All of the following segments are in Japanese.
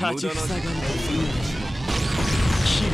立ちふさがりとするのでしょう切る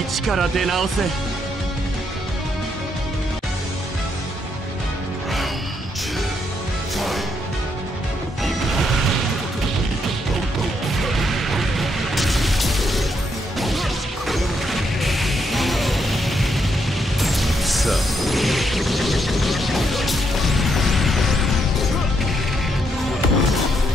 一から出直せ。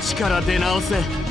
一から出直せ。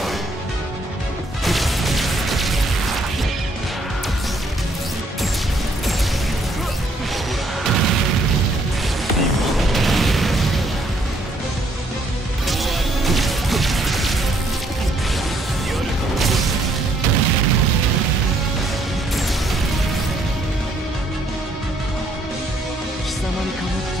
様にかなって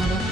discover